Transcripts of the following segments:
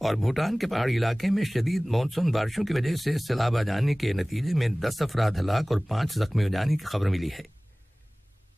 और भूटान के पहाड़ी इलाके में शदीद मानसून बारिशों की वजह से सैलाब आ जाने के नतीजे में दस अफराद हलाक और पाँच जख्मी हो जाने की खबर मिली है।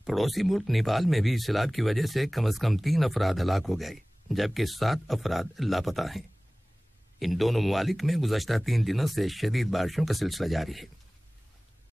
पड़ोसी मुल्क नेपाल में भी सैलाब की वजह से कम अज कम तीन अफराद हलाक हो गए, जबकि सात अफराद लापता हैं। इन दोनों ममालिक में गुजशत तीन दिनों से शदीद बारिशों का सिलसिला जारी है।